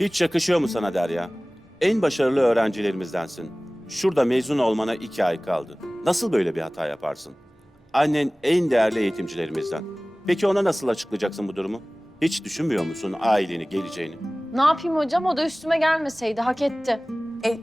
Hiç yakışıyor mu sana Derya? En başarılı öğrencilerimizdensin. Şurada mezun olmana iki ay kaldı. Nasıl böyle bir hata yaparsın? Annen en değerli eğitimcilerimizden. Peki ona nasıl açıklayacaksın bu durumu? Hiç düşünmüyor musun aileni, geleceğini? Ne yapayım hocam? O da üstüme gelmeseydi. Hak etti. E,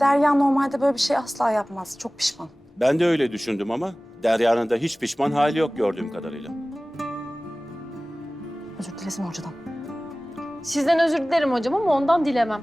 Derya normalde böyle bir şey asla yapmaz. Çok pişman. Ben de öyle düşündüm ama Derya'nın da hiç pişman hali yok gördüğüm kadarıyla. Özür dilesin hocadan. Sizden özür dilerim hocam ama ondan dilemem.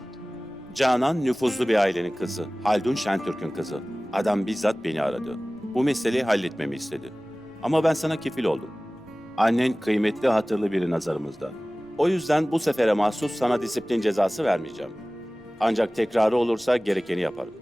Canan nüfuzlu bir ailenin kızı. Haldun Şentürk'ün kızı. Adam bizzat beni aradı. Bu meseleyi halletmemi istedi. Ama ben sana kefil oldum. Annen kıymetli hatırlı biri nazarımızda. O yüzden bu sefere mahsus sana disiplin cezası vermeyeceğim. Ancak tekrarı olursa gerekeni yaparım.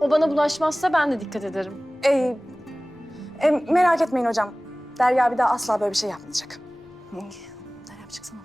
O bana bulaşmazsa ben de dikkat ederim. E, e, merak etmeyin hocam. Derya bir daha asla böyle bir şey yapmayacak. Derya bir çıksana.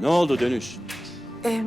Ne oldu dönüş? E,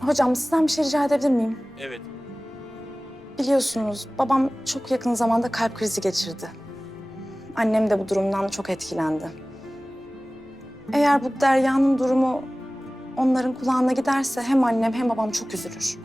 hocam sizden bir şey rica edebilir miyim? Evet. Biliyorsunuz babam çok yakın zamanda kalp krizi geçirdi. Annem de bu durumdan çok etkilendi. Eğer bu Derya'nın durumu onların kulağına giderse hem annem hem babam çok üzülür.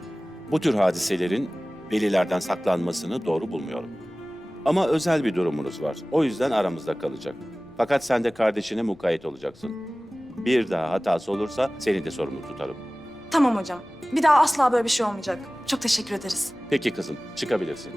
Bu tür hadiselerin velilerden saklanmasını doğru bulmuyorum. Ama özel bir durumunuz var. O yüzden aramızda kalacak. Fakat sen de kardeşine mukayyet olacaksın. Bir daha hatası olursa seni de sorumlu tutarım. Tamam hocam. Bir daha asla böyle bir şey olmayacak. Çok teşekkür ederiz. Peki kızım, çıkabilirsin.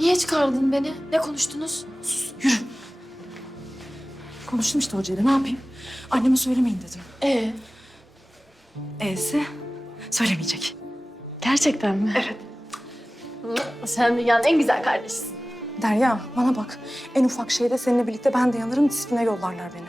Niye çıkardın beni? Ne konuştunuz? Yürü. Konuştum işte hocayla. Ne yapayım? Anneme söylemeyin dedim. Ee, E'si söylemeyecek. gerçekten mi? Evet. Sen dünyanın en güzel kardeşisin. Derya bana bak. En ufak şeyde seninle birlikte ben de yanarım. Disipline yollarlar beni.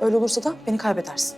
Öyle olursa da beni kaybedersin.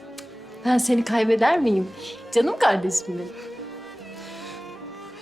Ben seni kaybeder miyim? Canım kardeşim benim.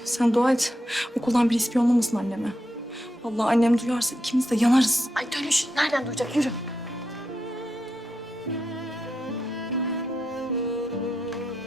Sen dua et. Okuldan bir ispiyonlamasın anneme. Vallahi annem duyarsa ikimiz de yanarız. Ay dönüş. Nereden duyacak? Yürü.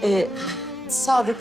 Ee, Sadık,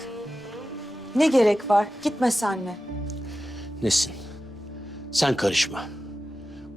ne gerek var? Gitme senle. Nesin? Sen karışma.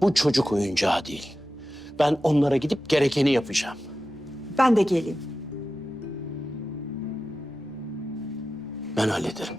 Bu çocuk oyuncağı değil. Ben onlara gidip gerekeni yapacağım. Ben de geleyim. Ben hallederim.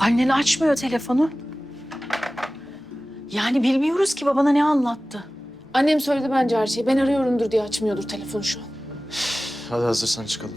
Annen açmıyor telefonu. Yani bilmiyoruz ki babana ne anlattı. Annem söyledi bence her şeyi. Ben arıyorumdur diye açmıyordur telefonu şu an. Hadi hazırsan çıkalım.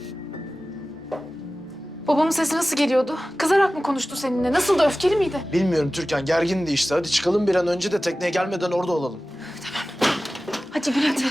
Babamın sesi nasıl geliyordu? Kızarak mı konuştu seninle? Nasıl da öfkeli miydi? Bilmiyorum Türkan gergindi işte. Hadi çıkalım bir an önce de tekneye gelmeden orada olalım. Hadi güle güle.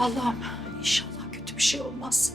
Allah'ım inşallah kötü bir şey olmaz.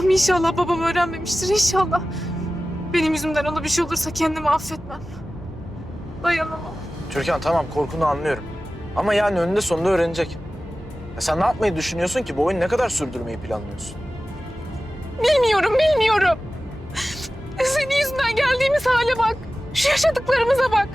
Allah'ım inşallah babam öğrenmemiştir inşallah. Benim yüzümden ona bir şey olursa kendimi affetmem. Dayanamam. Türkan tamam korkunu anlıyorum. Ama yani önünde sonunda öğrenecek. Ya sen ne yapmayı düşünüyorsun ki? Bu oyunu ne kadar sürdürmeyi planlıyorsun? Bilmiyorum, bilmiyorum. Senin yüzünden geldiğimiz hale bak. Şu yaşadıklarımıza bak.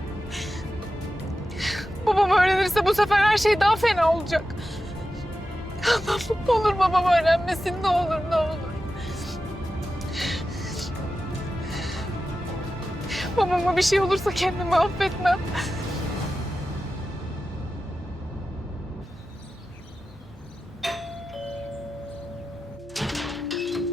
Babam öğrenirse bu sefer her şey daha fena olacak. Allah'ım ne olur babam öğrenmesin, ne olur, ne olur. Babama bir şey olursa kendimi affetmem.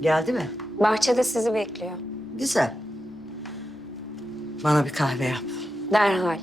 Geldi mi? Bahçede sizi bekliyor. Güzel. Bana bir kahve yap. Derhal.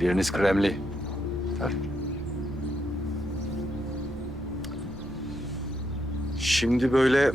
Elleriniz kremli. Şimdi böyle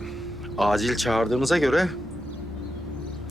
acil çağırdığınıza göre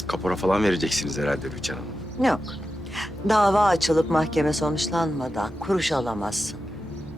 Kapora falan vereceksiniz herhalde Rüçhan Hanım. Yok. Dava açılıp mahkeme sonuçlanmadan kuruş alamazsın.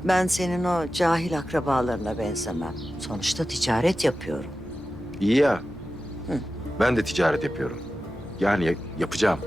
Ben senin o cahil akrabalarına benzemem. Sonuçta ticaret yapıyorum. İyi ya. Ben de ticaret yapıyorum. Yani ya- yapacağım.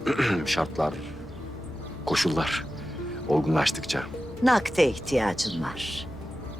Şartlar, koşullar olgunlaştıkça. Nakde ihtiyacın var.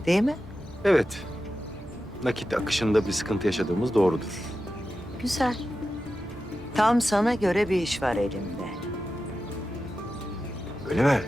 Değil mi? Evet. Nakit akışında bir sıkıntı yaşadığımız doğrudur. Güzel. Tam sana göre bir iş var elimde. Öyle mi?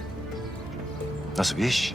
Nasıl bir iş?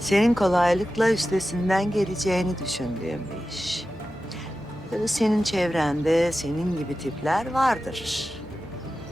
Senin kolaylıkla üstesinden geleceğini düşündüğüm bir iş. Böyle senin çevrende senin gibi tipler vardır.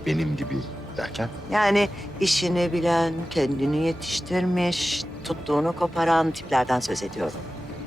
Benim gibi derken? Yani işini bilen, kendini yetiştirmiş, tuttuğunu koparan tiplerden söz ediyorum.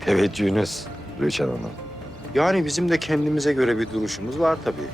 Teveccühünüz Rüçhan Hanım. Yani bizim de kendimize göre bir duruşumuz var tabii.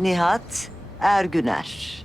Nihat Ergüner.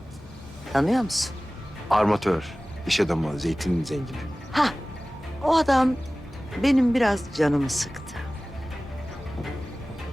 Tanıyor musun? Armatör, iş adamı, zeytin zengini. Ha, o adam benim biraz canımı sıktı.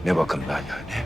Ne bakımdan yani?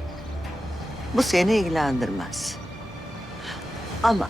Bu seni ilgilendirmez. Ama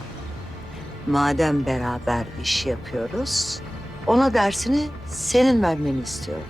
madem beraber iş yapıyoruz, ona dersini senin vermeni istiyorum.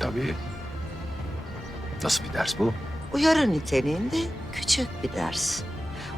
Tabii. Nasıl bir ders bu? Uyarı niteliğinde küçük bir ders.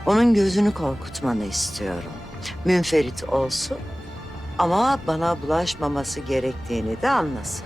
Onun gözünü korkutmanı istiyorum. Münferit olsun ama bana bulaşmaması gerektiğini de anlasın.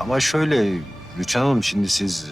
Ama şöyle Rüçhan Hanım şimdi siz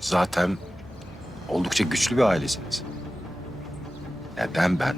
zaten oldukça güçlü bir ailesiniz. Neden ben?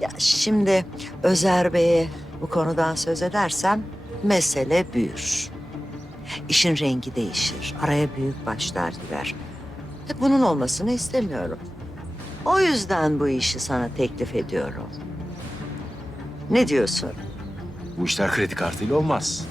Ya şimdi Özer Bey'e bu konudan söz edersem mesele büyür. İşin rengi değişir, araya büyük başlar girer. E, Bunun olmasını istemiyorum. O yüzden bu işi sana teklif ediyorum. Ne diyorsun? Bu işler kredi kartıyla olmaz.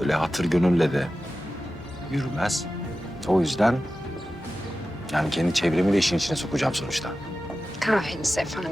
Öyle hatır gönülle de yürümez. O yüzden yani kendi çevremi de işin içine sokacağım sonuçta. Kahveniz efendim.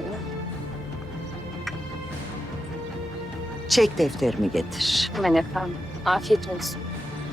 Çek defterimi getir. Hemen efendim. Afiyet olsun.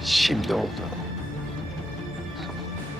Şimdi oldu.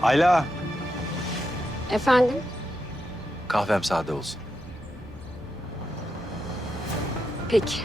Ayla. Efendim? Kahvem sade olsun. Peki.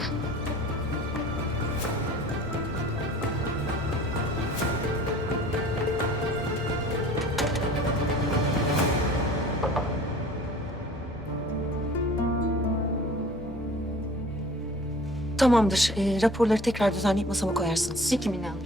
Tamamdır. Ee, raporları tekrar düzenleyip masama koyarsınız. Peki Mine Hanım.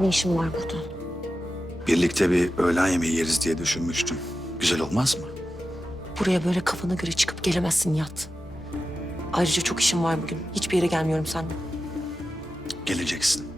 Ne işin var burada? Birlikte bir öğlen yemeği yeriz diye düşünmüştüm. Güzel olmaz mı? Buraya böyle kafana göre çıkıp gelemezsin Nihat. Ayrıca çok işim var bugün. Hiçbir yere gelmiyorum seninle. Geleceksin.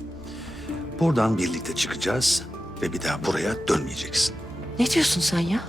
Buradan birlikte çıkacağız ve bir daha buraya dönmeyeceksin. Ne diyorsun sen ya?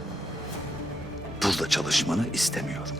Burada çalışmanı istemiyorum.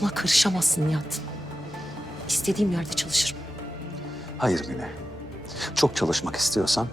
Buna karışamazsın Nihat. İstediğim yerde çalışırım. Hayır Mine. Çok çalışmak istiyorsan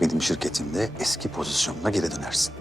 benim şirketimde eski pozisyonuna geri dönersin.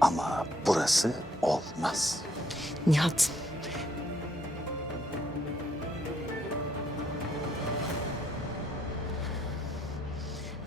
Ama burası olmaz. Nihat.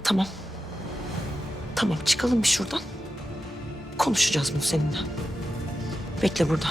Tamam. Tamam çıkalım bir şuradan. Konuşacağız bunu seninle. Bekle burada.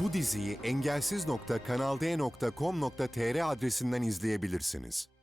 Bu diziyi engelsiz.kanalde.com.tr adresinden izleyebilirsiniz.